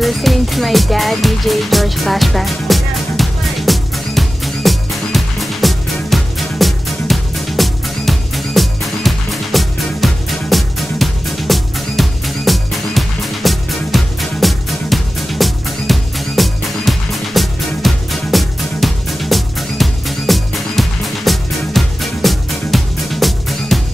listening to my dad, DJ George Flashback.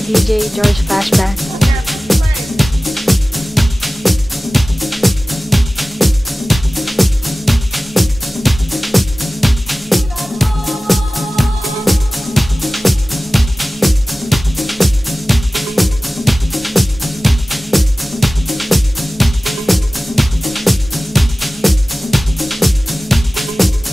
DJ George Flashback.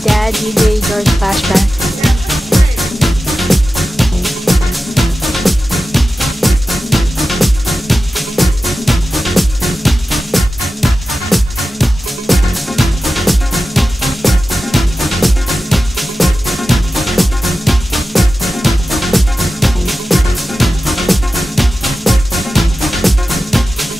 Daddy Day Girls Flashback.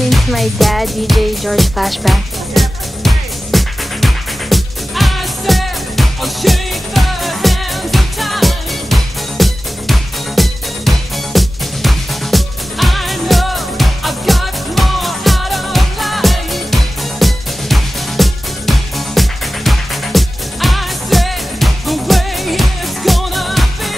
Listening to my dad, DJ George Flashback.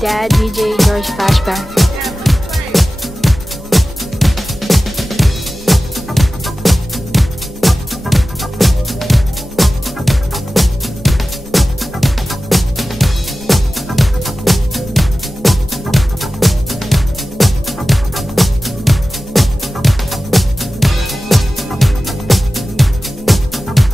dad, DJ George Flashback.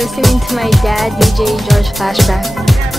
listening to my dad, DJ George Flashback.